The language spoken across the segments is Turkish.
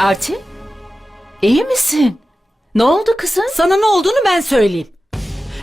Arti? İyi misin? Ne oldu kızım? Sana ne olduğunu ben söyleyeyim.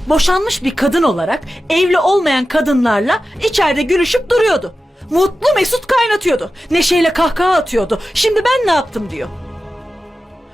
Boşanmış bir kadın olarak evli olmayan kadınlarla içeride gülüşüp duruyordu. Mutlu mesut kaynatıyordu. Neşeyle kahkaha atıyordu. Şimdi ben ne yaptım diyor.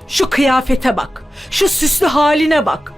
Şu kıyafete bak. Şu süslü haline bak.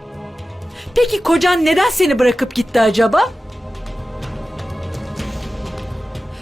Peki kocan neden seni bırakıp gitti acaba?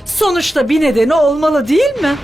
Sonuçta bir nedeni olmalı değil mi?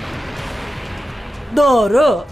Doğru.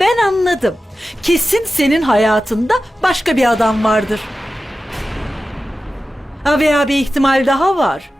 Ben anladım. Kesin senin hayatında başka bir adam vardır. Ha veya bir ihtimal daha var.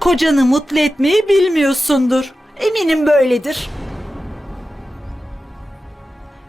Kocanı mutlu etmeyi bilmiyorsundur. Eminim böyledir.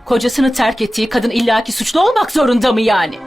Kocasını terk ettiği kadın illaki suçlu olmak zorunda mı yani?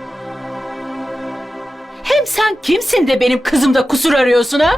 Hem sen kimsin de benim kızımda kusur arıyorsun ha?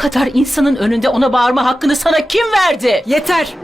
Kadar insanın önünde ona bağırma hakkını sana kim verdi? Yeter.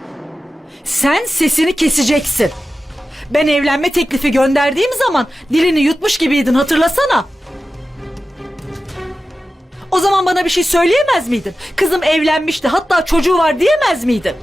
Sen sesini keseceksin. Ben evlenme teklifi gönderdiğim zaman dilini yutmuş gibiydin hatırlasana. O zaman bana bir şey söyleyemez miydin? Kızım evlenmişti hatta çocuğu var diyemez miydin?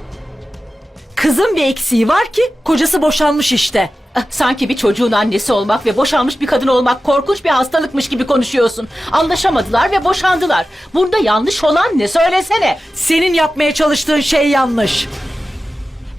Kızın bir eksiği var ki kocası boşanmış işte. Sanki bir çocuğun annesi olmak ve boşanmış bir kadın olmak korkunç bir hastalıkmış gibi konuşuyorsun. Anlaşamadılar ve boşandılar. Burada yanlış olan ne söylesene. Senin yapmaya çalıştığın şey yanlış.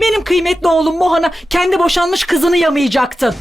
Benim kıymetli oğlum Mohan'a kendi boşanmış kızını yamayacaktın.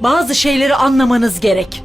Bazı şeyleri anlamanız gerek.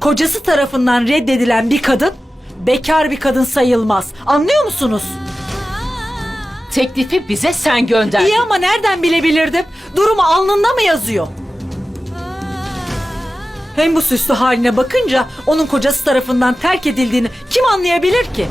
Kocası tarafından reddedilen bir kadın bekar bir kadın sayılmaz. Anlıyor musunuz? Teklifi bize sen gönder. İyi ama nereden bilebilirdim? Durumu alnında mı yazıyor? Hem bu süslü haline bakınca onun kocası tarafından terk edildiğini kim anlayabilir ki?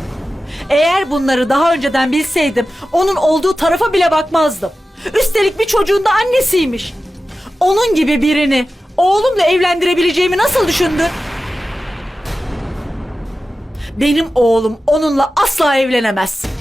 Eğer bunları daha önceden bilseydim onun olduğu tarafa bile bakmazdım. Üstelik bir çocuğun da annesiymiş. Onun gibi birini oğlumla evlendirebileceğimi nasıl düşündün? Benim oğlum onunla asla evlenemez.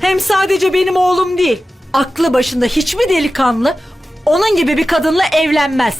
Hem sadece benim oğlum değil. Aklı başında hiçbir delikanlı onun gibi bir kadınla evlenmez.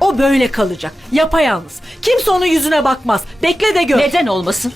O böyle kalacak. Yapayalnız. Kimse onun yüzüne bakmaz. Bekle de gör. Neden olmasın?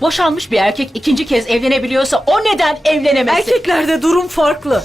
Boşanmış bir erkek ikinci kez evlenebiliyorsa o neden evlenemesin? Erkeklerde durum farklı.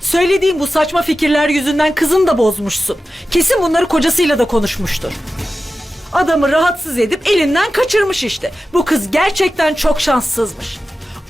Söylediğim bu saçma fikirler yüzünden kızını da bozmuşsun. Kesin bunları kocasıyla da konuşmuştur. Adamı rahatsız edip elinden kaçırmış işte. Bu kız gerçekten çok şanssızmış.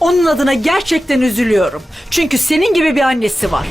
Onun adına gerçekten üzülüyorum. Çünkü senin gibi bir annesi var.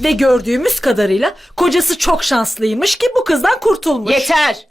Ve gördüğümüz kadarıyla kocası çok şanslıymış ki bu kızdan kurtulmuş. Yeter!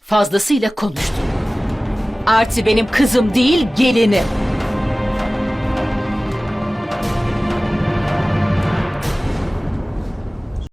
Fazlasıyla konuştun. Arti benim kızım değil gelinim.